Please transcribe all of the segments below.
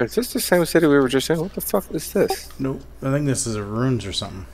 Is this the same city we were just in? What the fuck is this? Nope. I think this is a ruins or something.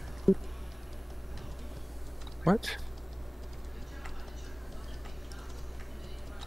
What?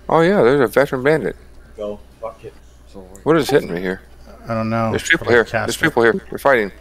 Oh yeah, there's a veteran bandit. Go. Fuck it. What is hitting me here? I don't know. There's people Probably here. Casper. There's people here. We're fighting.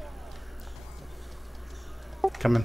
Coming.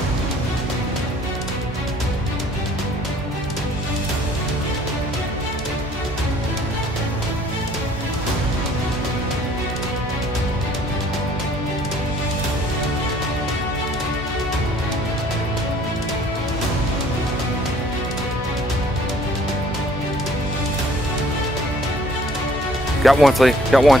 Got one, Flea. Got one.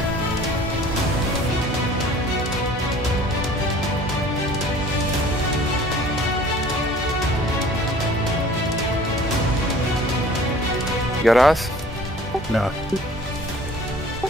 You got us? No.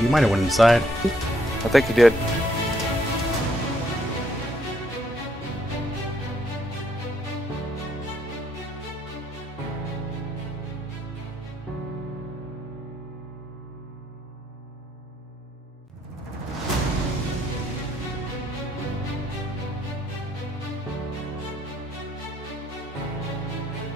You might have went inside. I think you did.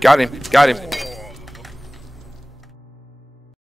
Got him. Got him.